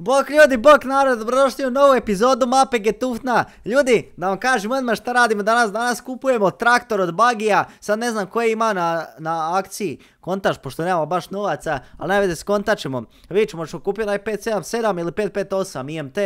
Bok ljudi, bok narod, dobrodošli u novu epizodu mape Getufna. Ljudi, da vam kažem odmah šta radimo danas, danas kupujemo traktor od Bagija, sad ne znam koji ima na, na akciji, kontaž, pošto nemamo baš novaca, ali najvede kontačemo. Vidjet ćemo što kupiti onaj 577 ili 558 IMT,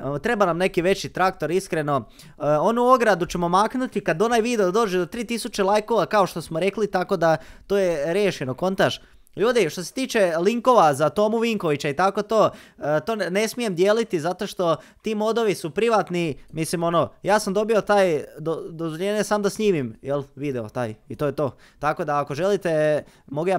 E, treba nam neki veći traktor, iskreno. E, onu ogradu ćemo maknuti kad onaj video dođe do 3000 lajkova, kao što smo rekli, tako da to je riješeno, kontaž. Ljudi, što se tiče linkova za Tomu Vinkovića i tako to, e, to ne, smijem dijeliti zato što ti modovi su privatni, mislim ono, ja sam dobio taj do, dozvoljenje sam da snimim, jel, video taj i to je to. Tako da ako želite, mogu ja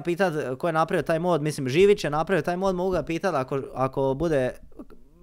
pitat ko je napravio taj mod, mislim Živić je napravio taj mod, mogu ga pitat ako, ako bude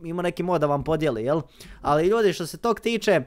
ima neki mod da vam podijeli, jel? Ali ljudi, što se tog tiče,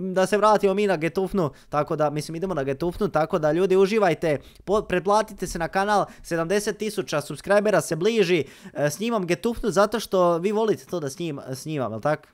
da se vratimo mi na Getufnu, tako da, mislim, idemo na Getufnu, tako da ljudi uživajte, po, pretplatite se na kanal, 70.000 subscribera se bliži, e, snimam Getufnu zato što vi volite to da snim, snimam, jel tak?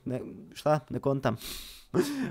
Šta? Ne kontam.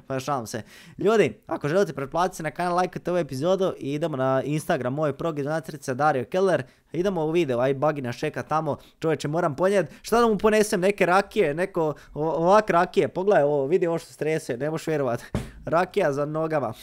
Pa šalim se. Ljudi, ako želite pretplatiti se na kanal, lajkajte ovu epizodu i idemo na Instagram, moj prog donatrica Dario Keller. Idemo u video, aj Bagi nas čeka tamo, čovječe moram ponijeti, šta da mu ponesem, neke rakije, neko ovak rakije, pogledaj ovo, vidi ovo što strese, ne možeš vjerovat, rakija za nogama.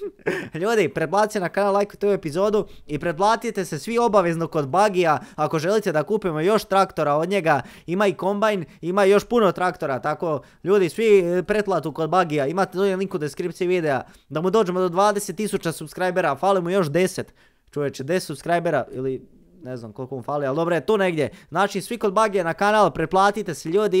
Ljudi, pretplatite na kanal, lajkujte ovu epizodu i pretplatite se svi obavezno kod Bagija ako želite da kupimo još traktora od njega. Ima i kombajn, ima još puno traktora, tako ljudi svi e, pretplatu kod Bagija. Imate dolje link u deskripciji videa da mu dođemo do 20.000 subscribera, fali mu još 10. Čovječe, 10 subscribera ili ne znam koliko mu fali, ali dobro je tu negdje. Znači, svi kod Bagija na kanal, pretplatite se ljudi,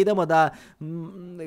idemo da...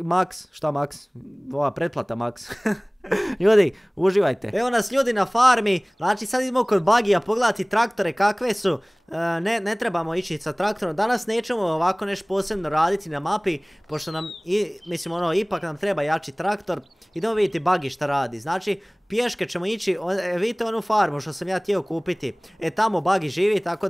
Max, šta Max? Ova pretplata Max. ljudi, uživajte. Evo nas ljudi na farmi, znači sad idemo kod Bagija pogledati traktore kakve su. E, ne, ne trebamo ići sa traktorom, danas nećemo ovako nešto posebno raditi na mapi, pošto nam, i, mislim ono, ipak nam treba jači traktor. Idemo vidjeti Bagi šta radi, znači pješke ćemo ići, e, vidite onu farmu što sam ja htio kupiti. E tamo Bagi živi, tako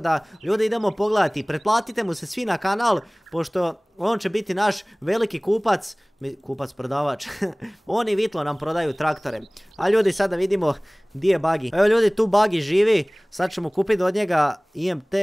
da ljudi idemo pogledati, pretplatite mu se svi na kanal, pošto on će biti naš veliki kupac, kupac prodavač, on i Vitlo nam prodaju traktore. A ljudi sada vidimo gdje je Bagi. Evo ljudi tu Bagi živi, sad ćemo kupiti od njega IMT.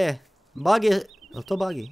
Bagi, je li to Bagi?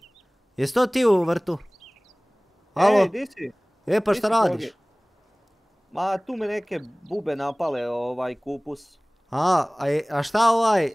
Jesi to ti u vrtu? Alo? Ej, di si? E pa šta radiš? Ma tu me neke bube napale ovaj kupus. A, a, šta ovaj,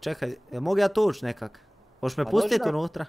čekaj, mogu ja tu ući nekak? Hoš me pa pustiti unutra?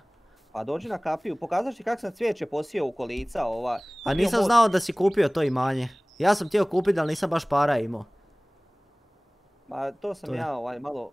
Pa dođi na kapiju, pokazaš ti kak sam cvijeće posio u kolica ova. A nisam znao da si kupio to imanje. Ja sam htio kupiti, ali nisam baš para imao. Ma to sam ja ovaj malo...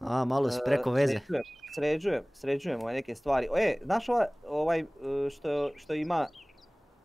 A, malo si preko veze. Sređujem, sređujem, ovaj neke stvari. E, znaš ovaj, ovaj što, što ima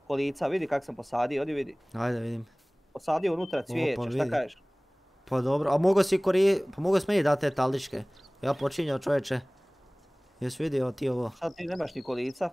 kolica, vidi kak sam posadio, odi vidi. Ajde vidim. Posadio unutra cvijeće, pa šta kažeš? Pa dobro, a mogu si kori... pa mogu smeni dati te taličke. Ja počinjao čovječe. Jesi vidio ti ovo? Šta ti nemaš ni kolica?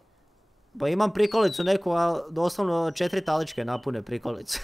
Pa imam prikolicu neku, a doslovno četiri taličke napune prikolicu.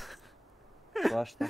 Svašta.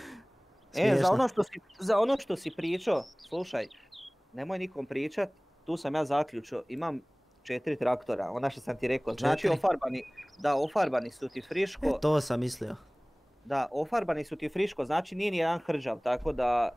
E, za ono, što si, za ono što si pričao, slušaj, nemoj nikom pričat, tu sam ja zaključio, imam četiri traktora, ona što sam ti rekao, znači ofarbani, da ofarbani su ti friško. E, to sam mislio. Da, ofarbani su ti friško, znači nije ni jedan hrđav, tako da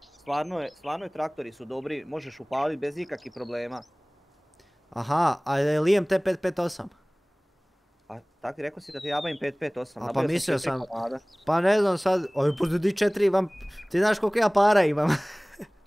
stvarno je, stvarno je traktori su dobri, možeš upaliti bez ikakvih problema. Aha, a je li MT558? Pa tako rekao si da ti ja bavim 558, a pa mislio sam, pa ne znam sad, ovi pošto ti četiri imam, ti znaš koliko ja para imam.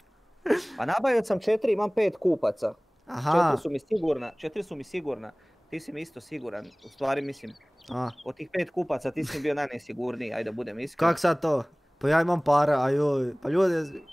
pa nabavio sam četiri, imam pet kupaca. Aha. Četiri su mi sigurna, četiri su mi sigurna. Ti si mi isto siguran, u stvari mislim, a. od tih pet kupaca ti si mi bio najnesigurniji, ajde da budem iskren. Kak sad to? Pa ja imam para, a joj, pa ljudi,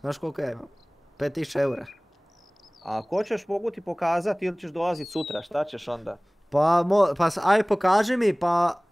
znaš koliko ja imam? 5000 eura. A ako hoćeš mogu ti pokazati ili ćeš dolazit sutra, šta ćeš onda? Pa, mo, pa aj pokaži mi pa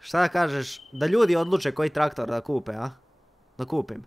šta kažeš, da ljudi odluče koji traktor da kupe, a? Da kupim.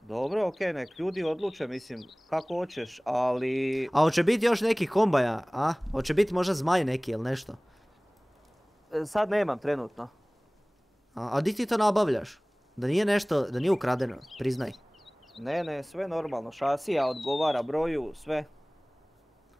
Dobro, okej, nek ljudi odluče, mislim, kako hoćeš, ali... A hoće biti još neki kombaja, a? Hoće biti možda zmaj neki ili nešto? E, sad nemam trenutno. A, a di ti to nabavljaš? Da nije nešto, da nije ukradeno, priznaj. Ne, ne, sve normalno, šasija odgovara broju, sve.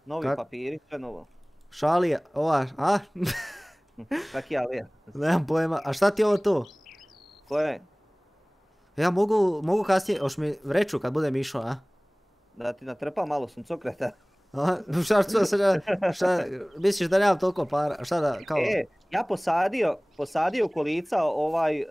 Novi papiri, sve novo. Šalija, ova, a? Kak je alija? Nemam pojma, a šta ti je ovo tu? Koje? Ja mogu, mogu kasnije, još mi vreću kad budem išao, a? Da ti natrpam malo suncokreta. Aha, šta ću se, šta, misliš da nemam toliko para, šta da, kao? E, ja posadio, posadio kolica ovaj uh,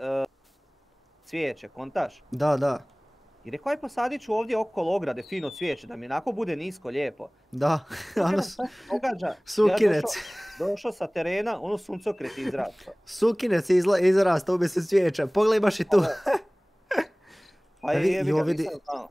cvijeće, kontaš? Da, da. I rekao, aj posadit ću ovdje okolo ograde fino cvijeće, da mi onako bude nisko, lijepo. Da, ono događa. Sukinec. Ja došao, sa terena, ono suncokret izrastao. Sukinec izla, izrastao bi se cvijeće, pogledaj baš i tu. Pa je, je, vidi, vidi,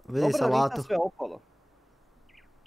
vidi salatu. sve okolo.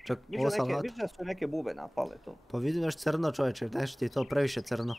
Čak, ovo salatu. Vidiš da su neke bube napale tu. Pa vidim još crno čovječe, nešto ti je to previše crno.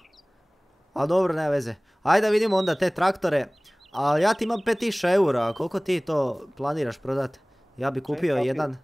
A dobro, ne veze. Ajde da vidimo onda te traktore. A ja ti imam 5000 eura, koliko ti to planiraš prodati? Ja bi kupio jedan...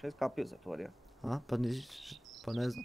Šest kapiju zatvorio. A, pa, pa ne znam.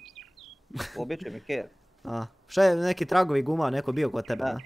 Obeće mi ker. A, šta je neki tragovi guma neko bio kod tebe, da.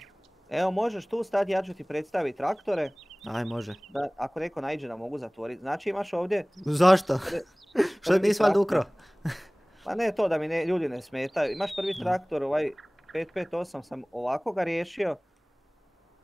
Evo možeš tu stati, ja ću ti predstaviti traktore. Aj, može. Da, ako neko najđe da mogu zatvoriti. Znači imaš ovdje... Zašto? Što nisi valjda ukrao? Pa ne to da mi ne, ljudi ne smetaju. Imaš prvi traktor, ovaj 558 sam ovako ga riješio.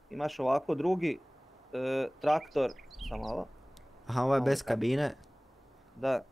Imaš ovako drugi e, traktor, sam malo. Aha, ovo je bez kabine. Da.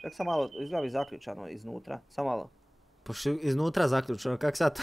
Čak sam malo, izgleda mi zaključano iznutra, sam malo. Pošto iznutra zaključano, kak sad?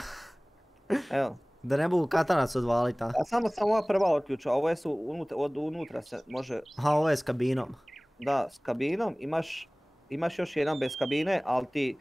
Evo. Da ne mogu katanac odvaliti, a? A samo sam ova prva otključa, ovo su unutra, od unutra se može... Aha, ovo je s kabinom. Da, s kabinom, imaš, imaš još jedan bez kabine, ali ti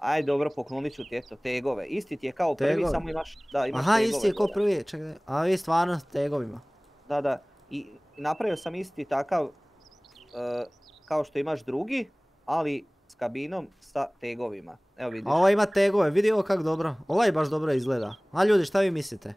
Aj dobro, poklonit ću ti eto tegove. Isti ti je kao prvi, samo imaš, da, imaš Aha, isti je kao prvi, čekaj, a vi stvarno s tegovima. Da, da. I napravio sam isti takav, e, kao što imaš drugi, ali s kabinom sa tegovima. Evo vidiš. A ovo ima tegove, vidi ovo kako dobro. Ovaj baš dobro izgleda. A ljudi, šta vi mislite?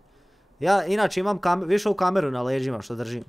Ja inače imam više u kameru na leđima što držim.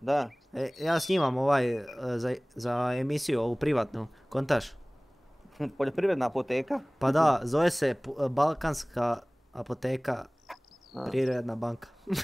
Da. E, ja snimam ovaj e, za, za emisiju ovu privatnu, kontaš. Poljoprivredna apoteka? Pa da, zove se Balkanska apoteka Prirodna banka.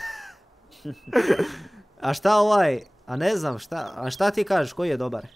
a šta ovaj, a ne znam šta, a šta ti kažeš, koji je dobar?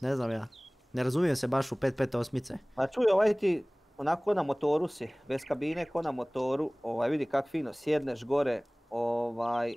Ne znam ja. Ne razumijem se baš u 558. Pa čuj, ovaj ti onako na motoru si, bez kabine ko na motoru, ovaj vidi kak fino sjedneš gore, ovaj, e,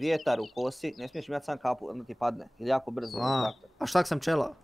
vjetar u kosi, ne smiješ imati sam kapu, onda ti padne, ili jako brzo. A, a šta sam čela?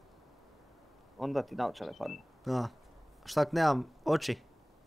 Onda ti naočale padnu. Da. Šta nemam oči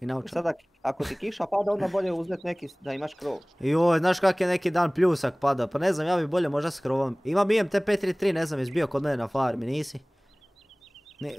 i naočale? Sada ako ti kiša pada onda bolje uzeti neki da imaš krov. Joj, znaš kak je neki dan pljusak pada, pa ne znam, ja bi bolje možda s krovom. Imam IMT 533, ne znam, jesi bio kod mene na farmi, nisi?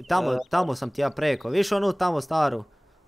tamo, e, tamo sam ti ja preko, viš onu tamo staru,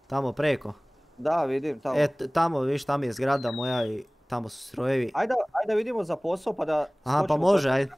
tamo preko. Da, vidim tamo. E, tamo, viš, tamo je zgrada moja i tamo su strojevi. Ajde, ajde vidimo za posao pa da... Aha, pa može, ajde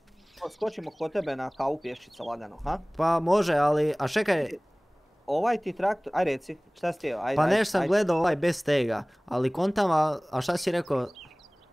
skočimo kod tebe na kavu pješčica lagano, ha? Pa može, ali, a čekaj... Ovaj ti traktor, aj reci, šta si ajde, Pa nešto sam gledao ovaj bez tega, ali kontam, a, a šta si rekao,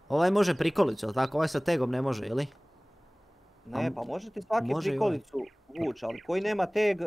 ovaj može prikolicu, tako? Ovaj sa tegom ne može, ili? Ne, pa može ti svaki prikolicu vući, ali koji nema teg, e,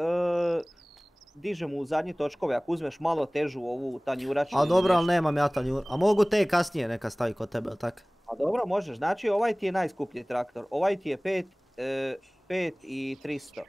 diže mu u zadnji točkove, ako uzmeš malo težu ovu tanjuraču. A dobro, ali nemam ja tanjur, a mogu te kasnije neka staviti kod tebe, tak? A dobro, možeš. Znači ovaj ti je najskuplji traktor. Ovaj ti je 5, e, i 300.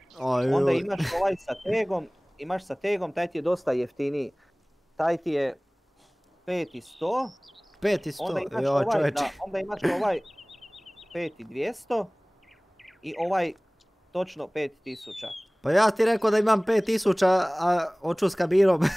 Onda imaš ovaj sa tegom, imaš sa tegom, taj ti je dosta jeftiniji. Taj ti je 5 i 100. 5 i 100, onda imaš ovaj, da, onda imaš ovaj 5 i 200 i ovaj točno 5000. Pa ja ti rekao da imam 5000, a hoću s kabinom.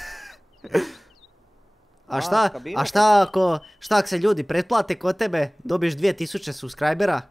A šta, a šta ako, šta ako se ljudi pretplate kod tebe, dobiješ 2000 subscribera?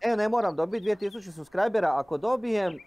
E, ne moram dobiti 2000 subscribera, ako dobijem uh,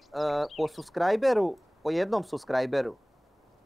po subscriberu, po jednom subscriberu.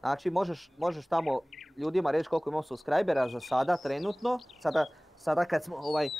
Znači možeš, možeš tamo ljudima reći koliko imam subscribera za sada, trenutno. Sada, sada kad smo ovaj... Uh,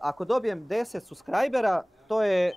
ako dobijem 10 subscribera, to je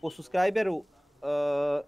po subscriberu uh,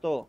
to,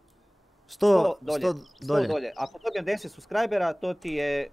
100, dolje. 100 dolje. Ako dobijem 10 subscribera, to ti je...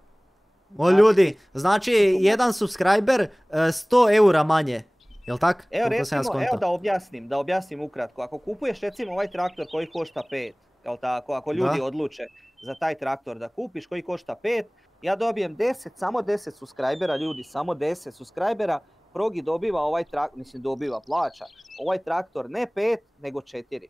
O ljudi, znači jedan subscriber 100 e, eura manje. Jel tak? Evo recimo, evo da objasnim, da objasnim ukratko. Ako kupuješ recimo ovaj traktor koji košta 5, jel tako? Ako ljudi odluče za taj traktor da kupiš koji košta 5, ja dobijem 10, samo 10 subscribera ljudi, samo 10 subscribera, Progi dobiva ovaj traktor, mislim dobiva, plaća, ovaj traktor ne 5, nego 4.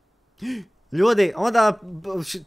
Ljudi, onda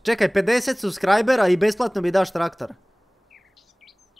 čekaj 50 subscribera i besplatno mi daš traktor.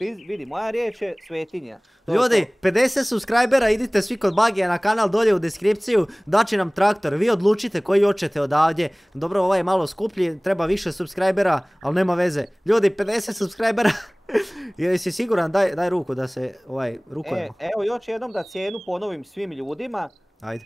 Vidi, moja riječ je svetinja. Ljudi, 50 subscribera, idite svi kod Bagija na kanal dolje u deskripciju, daći nam traktor, vi odlučite koji hoćete odavdje. Dobro, ovaj je malo skuplji, treba više subscribera, ali nema veze. Ljudi, 50 subscribera, jesi siguran, daj, daj ruku da se ovaj, rukujemo. E, evo još jednom da cijenu ponovim svim ljudima. Ajde.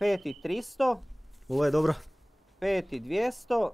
5, i 300. Ovo je dobro. 5 i 200.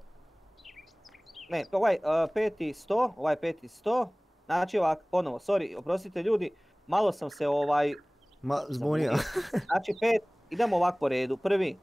Ne, ovaj 5 i 100, ovaj 5 i 100. Znači ovak, ponovo, sorry, oprostite ljudi, malo sam se ovaj... Ma, zbunio. znači pet, idemo ovako po redu. Prvi,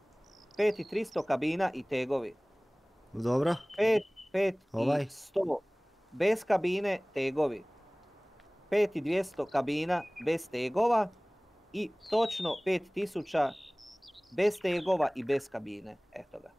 5 i 300 kabina i tegovi. Dobro. 5, 5 ovaj. i 100 bez kabine, tegovi. 5 i 200 kabina bez tegova i točno 5000 bez tegova i bez kabine. Eto ga.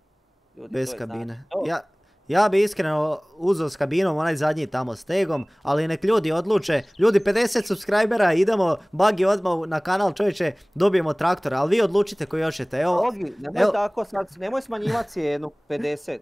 Ljudi, bez kabine. Ja, ja bi iskreno uzeo s kabinom onaj zadnji tamo s tegom, ali nek ljudi odluče. Ljudi 50 subscribera, idemo bagi odmah na kanal čovječe, dobijemo traktora, ali vi odlučite koji hoćete. Evo, Ogi, nemoj tako sad, nemoj smanjivati cijenu 50.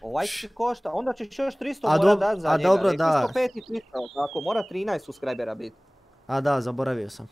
Ovaj ti košta, onda ćeš još 300 a mora dati za a njega. Dobro, da. 105 i 300, tako, mora 13 subscribera biti. A da, zaboravio sam.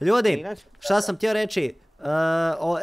Ljudi, šta sam htio reći, uh,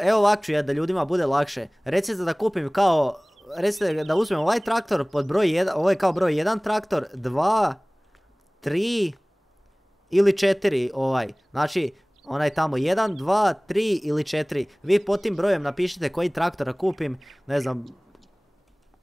evo ovak ću ja da ljudima bude lakše. Recite da kupim kao recite da uzmemo ovaj traktor pod broj 1, ovo je kao broj 1 traktor, 2, 3 ili 4 ovaj. Znači, onaj tamo 1, 2, 3 ili 4. Vi pod tim brojem napišite koji traktora kupim, ne znam,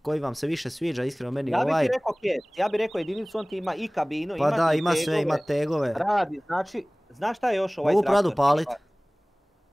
koji vam se više sviđa, iskreno meni ja ovaj... Ja bih rekao kjet, ja bih rekao jedinicu, on ti ima i kabinu, pa ima da, ima sve, ima tegove. Radi, znači, znaš šta je još ovaj Mogu traktor? Mogu upalit?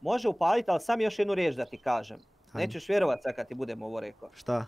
Može upaliti, ali sam još jednu riječ da ti kažem. Nećeš vjerovat sad kad ti budem ovo rekao. Šta?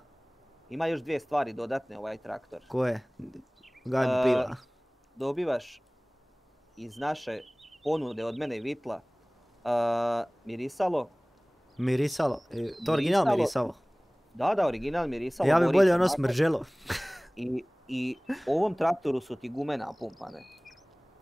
Ima još dvije stvari dodatne ovaj traktor. Koje? Gaj piva. Dobivaš iz naše ponude od mene Vitla uh, mirisalo. Mirisalo? E, to original mirisalo? Da, da, original mirisalo. Ja bi bolje ono smrželo. I, I ovom traktoru su ti gume napumpane.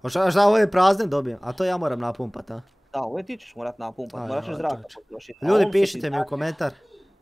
A šta, šta ovo je prazne dobijem? A to ja moram napumpat, a? Da, ovo ti ćeš morat napumpat, moraš ja, zraka potrošiti. Ljudi pišite mi u komentar.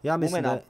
Ja mislim da je...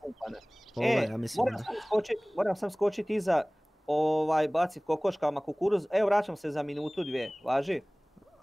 E, ja mislim moram, da. sam skočit, moram sam skočiti iza, ovaj, bacit kokoškama kukuruz. Evo vraćam se za minutu dvije, važi?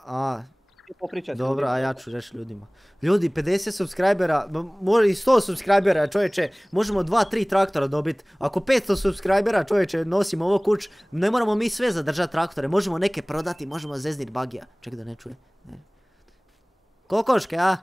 A, dobro, a ja ću reći ljudima. Ljudi, 50 subscribera, može i 100 subscribera čovječe, možemo 2-3 traktora dobiti. Ako 500 subscribera čovječe nosimo ovo kuć, ne moramo mi sve zadržati traktore, možemo neke prodati, možemo zeznit bagija. Čekaj da ne čuje. Ne. Kokoške, a?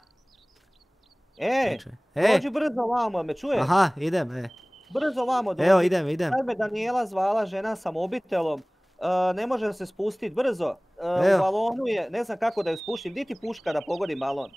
E, e, dođi brzo vamo, me čuješ? Aha, idem, e. Brzo vamo dođi. Evo, idem, idem. Sad me Daniela zvala žena sa mobitelom. Uh, ne može se spustiti brzo. Uh, u balonu je, ne znam kako da ju spuštim. Di ti puška da pogodi balon?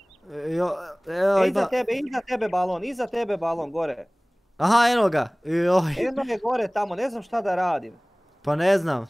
Jo, evo, e, iza tebe, iza tebe balon, iza tebe balon, gore. Aha, eno ga. Eno je gore tamo, ne znam šta da radim. Pa ne znam.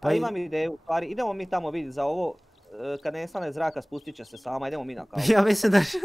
Pa imam ideju, stvari, idemo mi tamo vidjeti za ovo. E, kad nestane zraka spustit će se sama, idemo mi na kavu. ja mislim da će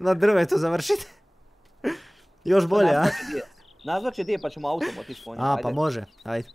na drvetu završiti. Još bolje, a? Nazvat će gdje pa ćemo autom otići po A, pa može, ajde.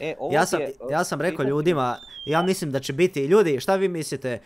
E, ja, sam, ja sam rekao ljudima, ja mislim da će biti, ljudi šta vi mislite,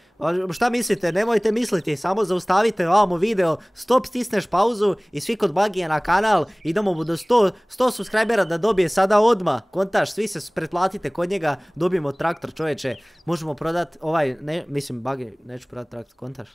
šta mislite, nemojte misliti, samo zaustavite ovamo video, stop stisneš pauzu i svi kod Bagije na kanal, idemo do 100, 100 subscribera da dobije sada odma. Kontaž, svi se pretplatite kod njega, dobijemo traktor čovječe, možemo prodat ovaj, ne, mislim Bagije, neću prodat traktor, kontaž.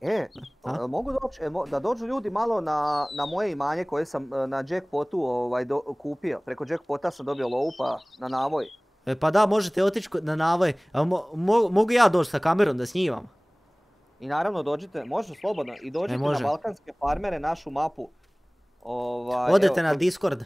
E, mogu doći, e, da dođu ljudi malo na, na moje imanje koje sam e, na jackpotu ovaj, do, kupio. Preko jackpota sam dobio lovu pa na navoj. E, pa da, možete otići na navoj. mogu ja doći sa kamerom da snimam? I naravno dođite, može slobodno, i dođite na balkanske farmere, našu mapu. Ovaj, Odete na Discord.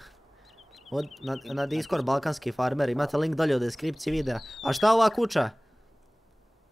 na, na Discord balkanski farmer, imate link dolje u deskripciji videa. A šta ova kuća?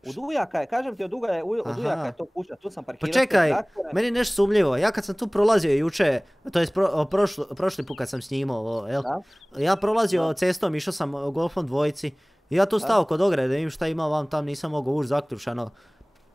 Od ujaka je, kažem ti od, uga je, od ujaka je to kuća, tu sam parkirao. Pa čekaj, meni je nešto sumljivo, ja kad sam tu prolazio juče, to je prošli put kad sam snimao, jel? Ja prolazio cestom, išao sam golfom dvojici, i ja tu stao kod ograde, vidim šta ima vam tam, nisam mogao ući zakrušano.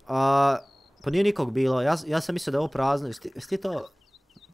A, pa nije nikog bilo, ja, ja sam mislio da je ovo prazno, jesi ti to,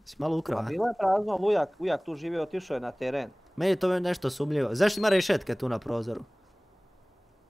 si malo ukrao? bilo je prazno, ujak, ujak tu živio, otišao je na teren. Meni je to nešto sumljivo, zašto ima rešetke tu na prozoru?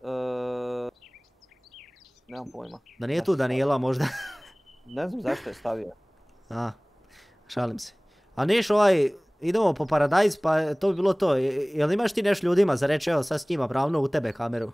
E, Nemam pojma. Da nije tu Daniela možda? ne znam zašto je stavio. A, šalim se. A neš ovaj, idemo po Paradajz, pa to bi bilo to. Jel imaš ti nešto ljudima za reći, evo sad s njima pravno u tebe kameru?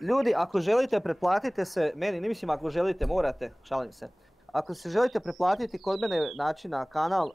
Ljudi, ako želite, pretplatite se, meni, ne mislim ako želite, morate, šalim se. Ako se želite pretplatiti kod mene, znači na kanal uh,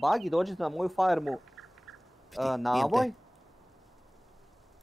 Bagi, dođite na moju farmu uh, Navoj.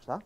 Šta?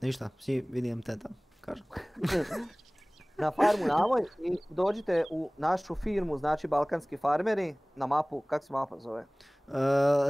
Ništa, svi vidim te tamo, kažem. na farmu Navoj i dođite u našu firmu, znači Balkanski farmeri, na mapu, kako se mapa zove? Uh,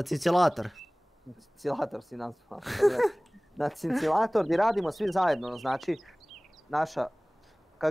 Cicilator. Cicilator si nazvao. na Cicilator gdje radimo svi zajedno, znači naša...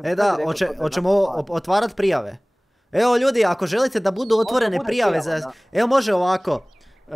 e da, hoćemo otvarat prijave. Evo ljudi, ako želite da budu otvorene prijave za... Evo može ovako. Uh,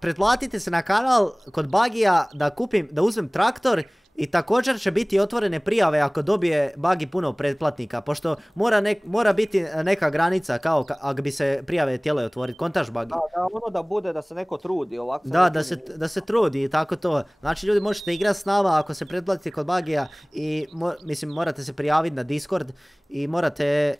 pretplatite se na kanal kod Bagija da kupim, da uzmem traktor i također će biti otvorene prijave ako dobije Bagi puno pretplatnika, pošto mora, mora biti neka granica kao ako bi se prijave tijele otvoriti, kontaž Bagi. Da, da, ono da bude da se neko trudi ovako. Da, da se, da se trudi i tako to. Znači ljudi možete igrati s nama ako se pretplatite kod Bagija i mislim morate se prijaviti na Discord i morate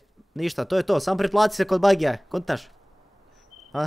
Ništa, to je to, samo pretplatite se kod Bagija, kontaš.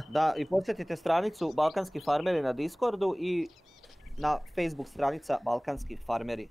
Da, i posjetite stranicu Balkanski farmeri na Discordu i na Facebook stranica Balkanski farmeri.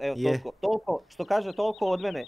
Evo, toliko, toliko, što kaže toliko od mene.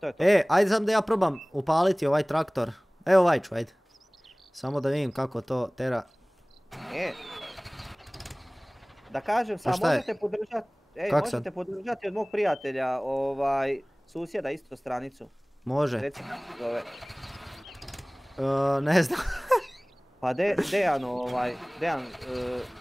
To je to. E, ajde sam da ja probam upaliti ovaj traktor. Evo ovaj ću, ajde. Samo da vidim kako to tera. E, da kažem, pa samo možete podržati, ej, možete podržati od mog prijatelja, ovaj, susjeda isto stranicu. Može. Reci kako zove. Uh, ne znam. pa de, Dejan ovaj, Dejan... Uh,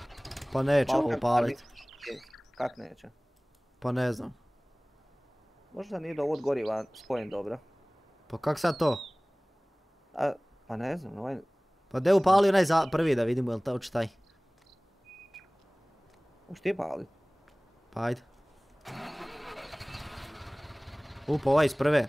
pa neće ovo palit. Kak neće? Pa ne znam. Možda nije od goriva spojen dobro. Pa kak sad to? A, pa ne znam, ovaj... Pa de upali onaj za prvi da vidimo jel to taj. Už ti pali? Pa ajde. Upa ovaj iz prve.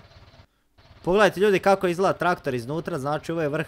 Pogledajte ljudi kako izgleda traktor iznutra, znači ovo je vrh.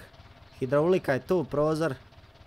Hidraulika je tu, prozor.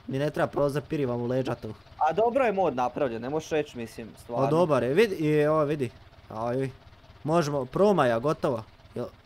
Mi ne treba prozor, piri vam u leđa tu. A dobro je mod napravljen, ne možeš reći mislim stvarno. O dobar je, vidi, i ovo vidi. Aj, možemo, promaja, gotovo.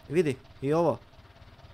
Vidi, i ovo.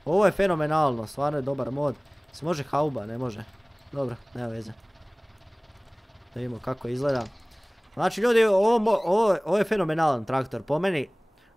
Ovo je fenomenalno, stvarno je dobar mod. Se može hauba, ne može. Dobro, nema veze. Da vidimo kako izgleda. Znači ljudi, ovo, ovo je fenomenalan traktor po meni.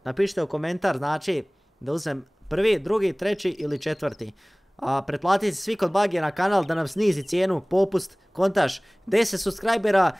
Napišite u komentar, znači, da uzem prvi, drugi, treći ili četvrti. A pretplatite svi kod Bagija na kanal da nam snizi cijenu, popust, kontaž. 10 subscribera,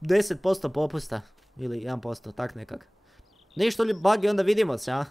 10% popusta. Ili 1%, tak nekak. Ništa li Bagi, onda vidimo se, a?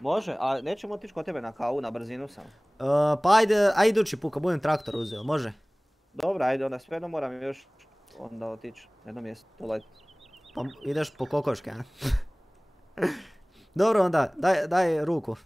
Može, a nećemo otići kod tebe na kavu, na brzinu sam. Uh, pa ajde, ajde idući put kad budem traktor uzeo, može? Dobro, ajde, onda sve moram još onda otići jedno mjesto Pa ideš po kokoške, a? Dobro onda, daj, daj ruku.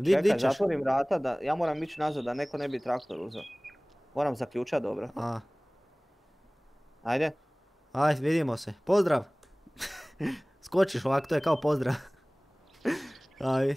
Di, Čekaj, zatvorim vrata, da, ja moram ići nazad da neko ne bi traktor uzeo. Moram zaključati dobro. A. Ajde. Ajde, vidimo se. Pozdrav. Skočiš ovako, to je kao pozdrav. Aj.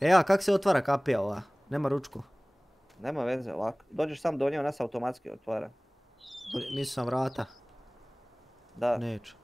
E, a kak se otvara kapija ova? Nema ručku. Nema veze, ovako. Dođeš sam do nje, ona se automatski otvara. Mislim sam vrata. Da. Neću.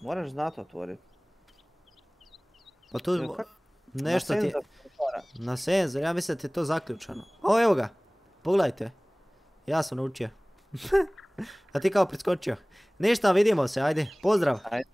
Moraš znati otvoriti. Pa tu nešto ti... Na senzor, ja mislim da ti je to zaključano. O, evo ga. Pogledajte. Ja sam naučio. A ti kao preskočio. Ništa, vidimo se, ajde. Pozdrav. Ajde.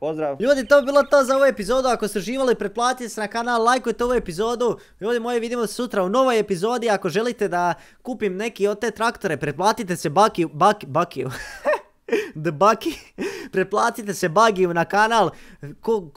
Pozdrav. Ljudi, to bi bilo to za ovu epizodu. Ako ste živali, pretplatite se na kanal, lajkujte ovu epizodu. Ljudi moji, vidimo se sutra u novoj epizodi. Ako želite da kupim neki od te traktore, pretplatite se Baki, Baki, Bakiju. The Bucky, pretplatite se Bagiju na kanal,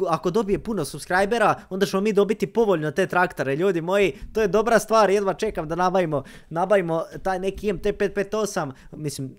ako dobije puno subscribera, onda ćemo mi dobiti povoljno te traktore, ljudi moji, to je dobra stvar, jedva čekam da nabavimo, nabavimo taj neki MT558, mislim,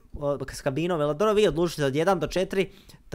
s kabinom, dobro vi odlučite od 1 do 4,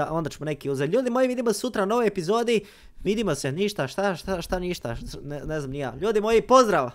onda ćemo neki uzeti. Ljudi moji, vidimo sutra u novoj epizodi, vidimo se, ništa, šta, šta, šta, ništa, ne, ne znam, nija. Ljudi moji, pozdrav!